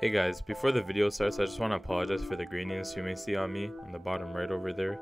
Hey guys, before the video starts, I just want to apologize for the graininess you may see on me on the bottom right over there.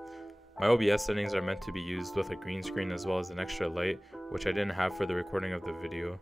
My OBS settings are meant to be used with a green screen as well as an extra light, which I didn't have for the recording of the video.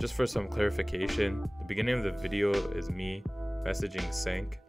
Just for some clarification, the beginning of the video is me messaging Sank,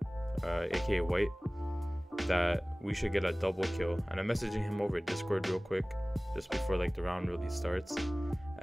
uh, aka White, that we should get a double kill. And I'm messaging him over Discord real quick, just before like the round really starts.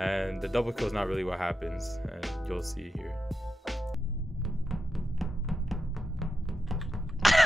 And the double kill is not really what happens, and you'll see here.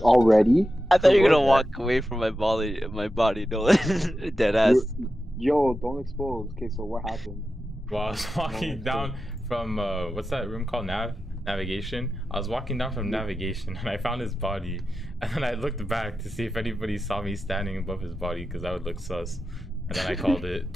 Already? I thought you were gonna What? walk away from my body, my body, Nolan. Dead ass. Yo, don't expose. Okay, so what happened? Well, I was walking it's down from uh, what's that room called? Nav navigation. I was walking down from navigation and I found his body, and then I looked back to see if anybody saw me standing above his body because that would look sus. And then I called it.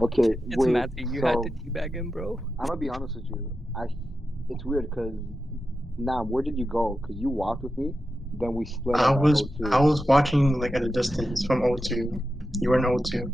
Okay, It's wait. Matthew. You so, had to teabag him, bro. I'm gonna be honest with you. I, it's weird because, Nam, where did you go? Cause you walked with me, then we split. I was O2, I was watching like at a distance from O2. You were in O2.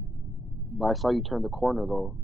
But I saw you turn the corner though,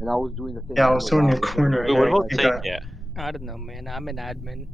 and I was doing the thing. Yeah, I was were turning the corner. Wait, what Yeah, about you Yeah. I don't know, man. I'm an admin.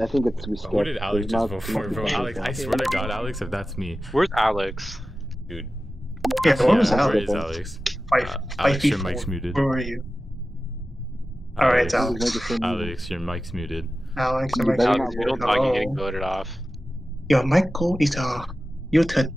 I think it's we skipped. Who did Alex There's just vote for, bro? Alex. I swear to God, Alex, if that's me, Where's Alex? dude. Yeah, where was Alex? Where is Alex? Five, Uh, five Alex, your mic's muted. Where were you? Alright, it's Alex, Alex. Make the same movie. Alex, your mic's muted. Alex, You am I better Alex, not you don't vote. talk, you getting voted off. Yo, Michael is uh muted.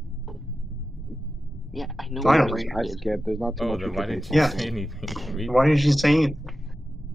Yeah, I know. Finally. I skipped. There's not too Oh, much. then we why can didn't you Yeah. say anything? Why didn't you say it?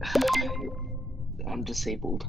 I'm disabled.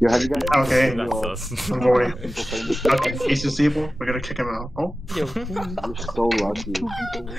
Yo, have you guys? Okay. seen, uh, That's sus. I'm going. People famous? Okay, he's disabled. We're gonna kick him out. Oh, Yo, You're so lucky.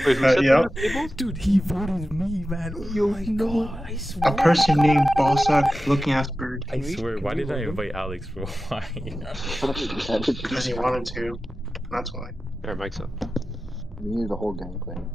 Wait, Uh, yeah. Dude, he voted me, man. Oh Yo, my no. God, I a swear. person named Bossack looking ass bird I swear, why did I invite Alex, bro? Why? because he wanted to. That's why. Alright, Mike's up. We need the whole gang playing.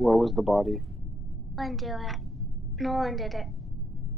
Where was the body? One do it. Nolan did it.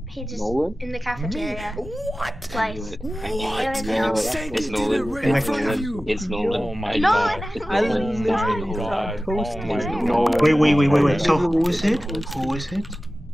He just Nolan? in the cafeteria. What? Twice. it. I What? it. Yeah, It's did it Nolan. right in It's front of Nolan. you. It's Nolan. Oh my I No, know god. it. It's I Oh literally my got god. Oh my god. Wait, wait, wait, wait, wait. Oh So my who is it? Who is it?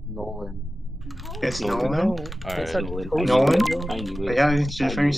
Nolan. It's Nolan. Nolan. No. Alright. Nolan. toasted, Nolan? yo. I knew it. yeah, it's I just for knew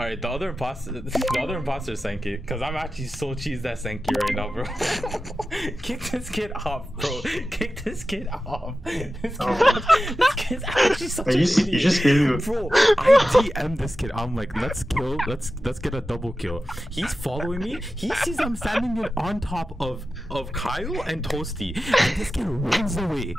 yourself. Alright, the other imposter, the other imposter sank it, cause I'm actually so cheesed that sank it right now, bro. Kick this kid off, bro. Kick this kid off. This, kid, Oh. this kid's actually such an you, idiot. you just gave you. Bro, I DM this kid. I'm like, let's kill. Let's let's get a double kill. He's following me. He sees I'm standing in on top of of Kyle and Toasty, and this kid runs away.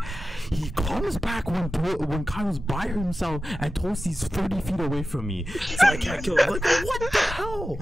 He comes back when when Kyle's by himself and Toasty's 30 feet away from me, so I can't kill him. Like, what the hell?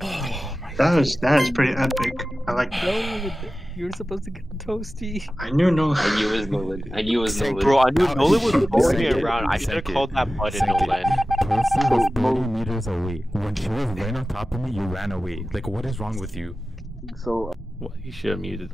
Oh my That is that is pretty epic. I like that. No, you were supposed to get toasty. I knew no. I knew it was Nolan. I knew it was Nolan. Bro, I knew Nolan was Sank following me around. I should have called that button Nolan. Toasty was So, Mo- 30 meters away. When she was right on top of me, you ran away. Like, what is wrong with you? So uh, What? You should have muted.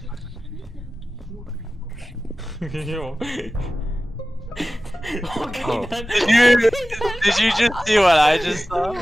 Yo. Okay, Oh. then- Did you did you just see what I just saw?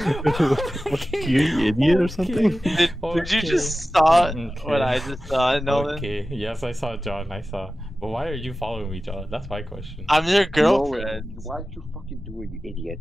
What, you idiot or something? Okay. Did, did you just saw Okay. what I just saw, Nolan? Okay, yes, I saw John. I saw. But why are you following me, John? That's my question. I'm your Nolan, girlfriend. Why'd you fucking do it, you idiot?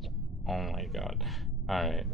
Oh my god. Alright.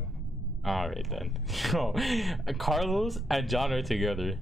Alright then. Yo, Carlos and John are together.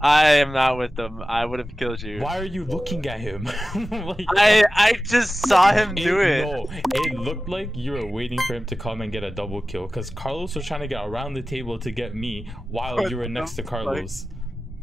I am not with them. I would have killed you. Why are you looking at him? like, I I just saw him do it. No, it looked like you were waiting for him to come and get a double kill because Carlos was trying to get around the table to get me while What you were next to? Carlos.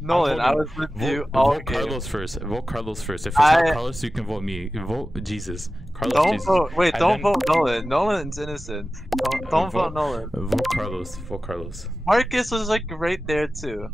Nolan, told I was with you Vote, all vote game. Carlos first. Vote Carlos first. If it's I- not Carlos, you can vote me. Vote Jesus. Carlos Don't Jesus. vote. Wait, And don't then- vote Nolan. Nolan's innocent. Don't, don't vote- vote Nolan. Vote Carlos. Vote Carlos. Marcus was like right there too.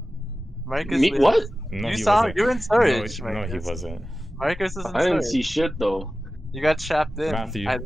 Marcus. Me? What? No, you he saw wasn't. you were in storage. no, he wasn't. Marcus is in I didn't see shit though. You got trapped in. Matthew. I,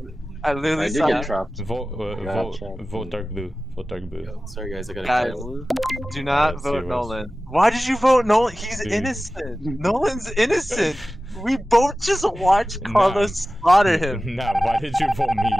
I literally I did saw get trapped. Vote. Uh, Yeah, vote. check. Vote dark blue. Vote dark blue. Sorry guys, I gotta Guys, go. do not Alright, vote. Nolan. Why did you vote Nolan? He's Dude. innocent. Nolan's innocent. We both just watched Nah. Carlos slaughter him. Nah, why did you vote me?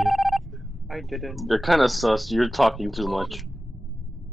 I did it. You're kind of sus. You're talking too much.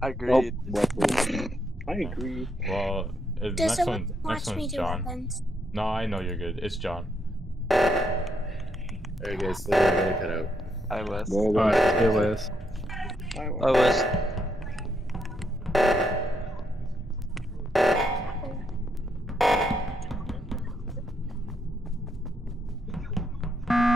I agreed. I agree. Well, uh, Does next someone one. watch Next me one's do John. weapons? No, I know you're good. It's John. Alright guys, so I gotta cut out. I was. Alright, stay with. I I was.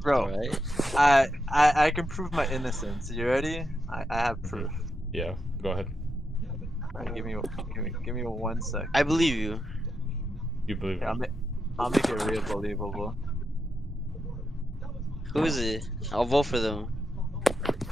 Bro, Alright. I, I I can prove my innocence. You ready? I, I have proof. Yeah, go ahead. Alright, give me give me give me one sec. I believe you. You believe I'll me. make I'll make it real believable. Who is it? I'll vote for them.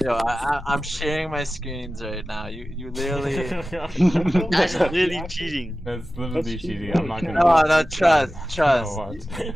Yo, I, I I'm sharing my screens right now. You you literally. That's literally cheating. That's literally That's cheating. I'm not gonna. No, watch no, trust, trust.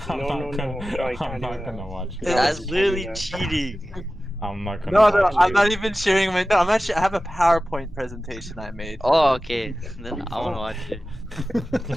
I'm No, not no, gonna, no, no, I I'm can't do not that. gonna watch That's literally cheating. I'm not gonna. No, no, watch I'm it. not even sharing my. No, I'm actually. I have a PowerPoint presentation I made. Oh, okay. Then I wanna oh. watch it.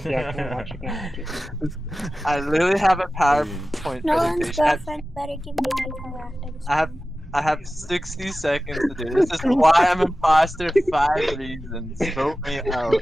Yeah, come on, watch it, watch it. I literally have a PowerPoint Nolan's presentation. I, girlfriend better give me my color after this. I have one. I have 60 seconds to do this. This is why I'm imposter. Five reasons. Vote me out.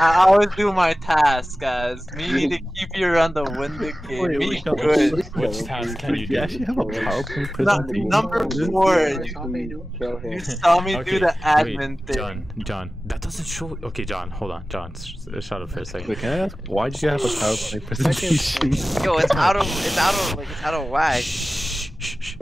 I always do my task, guys. Me need to keep you around the window the game. Wait, Me wait, good. Which task can you You actually have a PowerPoint Nu- presentation? number four. You, how they do it. Kill you saw me Okay, do the admin wait, thing. John, John, that doesn't show. Okay, John, hold on, John, sh- sh- shut up for a second. Wait, can I ask why did you have a PowerPoint presentation? Yo, it's out of it's out of like it's out of whack.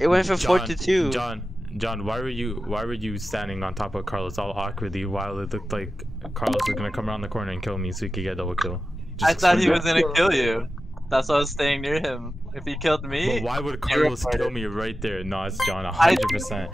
It went from four John, to two. John, John, why were you why were you standing on top of Carlos all awkwardly while it looked like Carlos was gonna come around the corner and kill me so he could get double kill? Just I thought he was gonna kill you. That's why I was staying near him. If he killed me, But why would Carlos kill me right there? No, it's John, a I- hundred percent.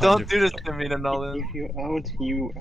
don't do this to me, to Nolan. If you out, you.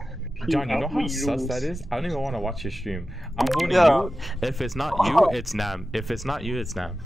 John, you know how we sus lose. that is? I don't even want to watch your stream. I'm voting Yeah. you. If it's not you, it's Nam. If it's not you, it's Nam.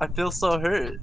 I feel so hurt.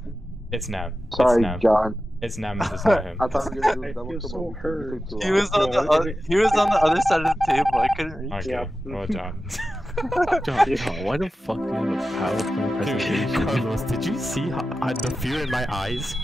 It's Nam. Sorry, it's Nam. John. It's Nam if it's not him. I thought we were gonna double so hurt. He was on the other, he was on the other side of the table. I couldn't reach. Okay. Yeah. Well, John. John, John, why the fuck do you have a PowerPoint Dude, presentation? Carlos, did you see how, uh, the fear in my eyes?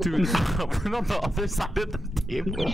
Dude, we're on the other side of the table.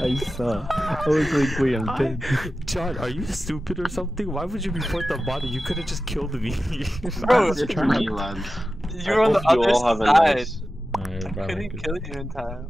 I saw. I oh, was like, wait, I'm I- dead. John, are you stupid or something? Why would you report the body? You could have just killed me. Bro, You're trying to lads. you were on the I you other have side. nice- Alright, I couldn't good. kill you in time.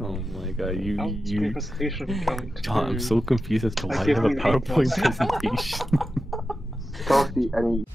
Oh my god, you you. John, I'm so confused as to I why you have a PowerPoint presentation. Toasty, I mean,